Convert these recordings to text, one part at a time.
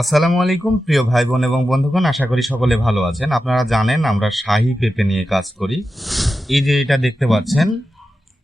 আসসালামু আলাইকুম, প্রিয় ভাই বোন এবং বন্ধুগণ, আশা করি সকলে ভালো আছেন। আপনারা জানেন আমরা শাহি পেঁপে নিয়ে কাজ করি। এই যে এটা দেখতে পাচ্ছেন,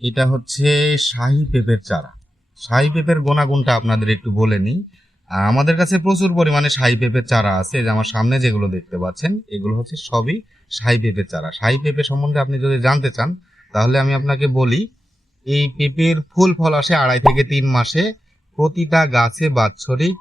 এটা হচ্ছে শাহি পেঁপের চারা। শাহি পেঁপের গুণাগুণটা আপনাদের একটু বলে নিই। আমাদের কাছে প্রচুর পরিমাণে শাহি পেঁপের চারা আছে। যে আমার সামনে যেগুলো দেখতে পাচ্ছেন, এগুলো হচ্ছে সবই শাহি পেঁপের চারা। শাহি পেঁপে সম্বন্ধে আপনি যদি জানতে চান, তাহলে আমি আপনাকে বলি, এই পেঁপের ফুল ফল আসে আড়াই থেকে তিন মাসে। প্রতিটা গাছে বাৎসরিক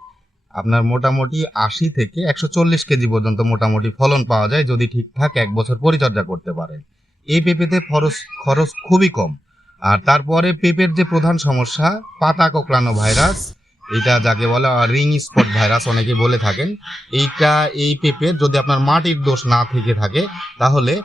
আপনার মোটামুটি আশি থেকে একশো চল্লিশ কেজি পর্যন্ত মোটামুটি ফলন পাওয়া যায় যদি ঠিকঠাক এক বছর পরিচর্যা করতে পারেন। এই পেঁপেতে খরচ খরচ খুবই কম। আর তারপরে পেঁপের যে প্রধান সমস্যা, পাতা কোঁকড়ানো ভাইরাস, এটা যাকে বলে রিং স্পট ভাইরাস অনেকে বলে থাকেন, এইটা, এই পেঁপের যদি আপনার মাটির দোষ না থেকে থাকে, তাহলে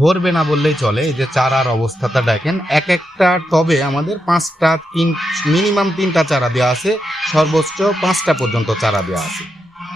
ধরবে না বললেই চলে, এই যে চারার অবস্থাটা দেখেন, এক একটা টবে আমাদের পাঁচটা, তিন, মিনিমাম তিনটা চারা দেওয়া আছে, সর্বোচ্চ পাঁচটা পর্যন্ত চারা দেওয়া আছে।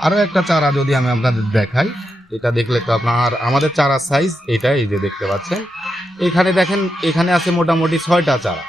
আরও একটা চারা যদি আমি আপনাদের দেখাই, এটা দেখলে তো আপনার, আমাদের চারা সাইজ এটা, এই যে দেখতে পাচ্ছেন। এখানে দেখেন, এখানে আছে মোটামুটি ছয়টা চারা।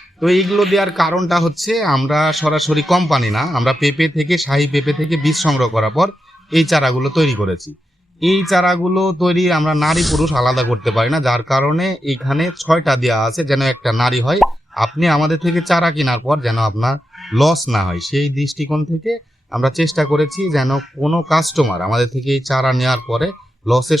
তো এইগুলো দেওয়ার কারণটা হচ্ছে, আমরা সরাসরি কোম্পানি না, আমরা পেঁপে থেকে, শাহি পেঁপে থেকে বীজ সংগ্রহ করার পর এই চারাগুলো তৈরি করেছি। এই চারাগুলো তৈরি আমরা নারী পুরুষ আলাদা করতে পারি না, যার কারণে এখানে ছয়টা দেওয়া আছে যেন একটা নারী হয়। আপনি আমাদের থেকে চারা কেনার পর যেন আপনার লস না হয়। সেই দৃষ্টিকোণ থেকে আমরা চেষ্টা করেছি যেন কোনো কাস্টমার আমাদের থেকে এই চারা নেওয়ার পরে লসের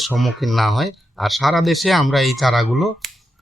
সম্মুখীন না হয় আর সারা দেশে আমরা এই চারাগুলো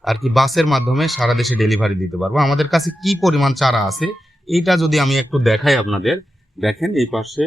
আর কি বাসের মাধ্যমে সারা দেশে ডেলিভারি দিতে পারব। আমাদের কাছে কি পরিমাণ চারা আছে, এইটা যদি আমি একটু দেখাই আপনাদের। দেখেন এই পাশে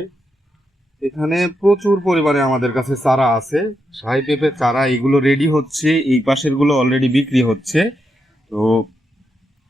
এখানে প্রচুর পরিমাণে আমাদের কাছে চারা আছে। শাহি পেঁপের চারা, এগুলো রেডি হচ্ছে, এই পাশেরগুলো অলরেডি বিক্রি হচ্ছে। তো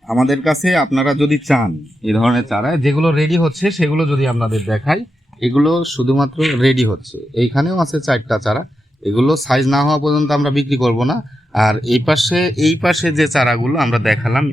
আমাদের কাছে আপনারা যদি চান এই ধরনের চারা, যেগুলো রেডি হচ্ছে, সেগুলো যদি আপনাদের দেখাই, এগুলো শুধুমাত্র রেডি হচ্ছে। এইখানেও আছে চারটা চারা। এগুলো সাইজ না হওয়া পর্যন্ত আমরা বিক্রি করব না। আর এই পাশে এই পাশে যে চারাগুলো আমরা দেখালাম,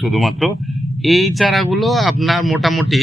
শুধুমাত্র এই চারাগুলো আপনার মোটামুটি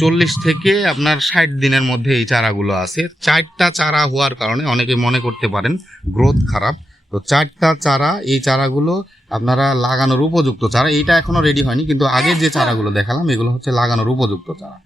চল্লিশ থেকে আপনার ষাট দিনের মধ্যে এই চারাগুলো আছে। চারটা চারা হওয়ার কারণে অনেকে মনে করতে পারেন গ্রোথ খারাপ। তো চারটা চারা, এই চারাগুলো আপনারা লাগানোর উপযুক্ত চারা, এইটা এখনও রেডি হয়নি, কিন্তু আগে যে চারাগুলো দেখালাম, এগুলো হচ্ছে লাগানোর উপযুক্ত চারা।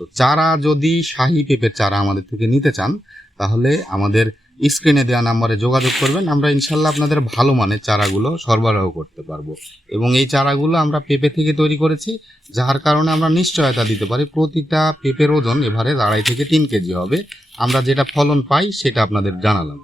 তো চারা যদি শাহি পেঁপের চারা আমাদের থেকে নিতে চান, তাহলে আমাদের স্ক্রিনে দেওয়া নাম্বারে যোগাযোগ করবেন। আমরা ইনশাল্লাহ আপনাদের ভালো মানের চারাগুলো সরবরাহ করতে পারব। এবং এই চারাগুলো আমরা পেঁপে থেকে তৈরি করেছি, যার কারণে আমরা নিশ্চয়তা দিতে পারি। প্রতিটা পেঁপের ওজন এভারে আড়াই থেকে তিন কেজি হবে। আমরা যেটা ফলন পাই সেটা আপনাদের জানালাম।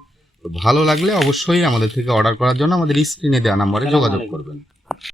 ভালো লাগলে অবশ্যই আমাদের থেকে অর্ডার করার জন্য আমাদের স্ক্রিনে দেওয়া নাম্বারে যোগাযোগ করবেন।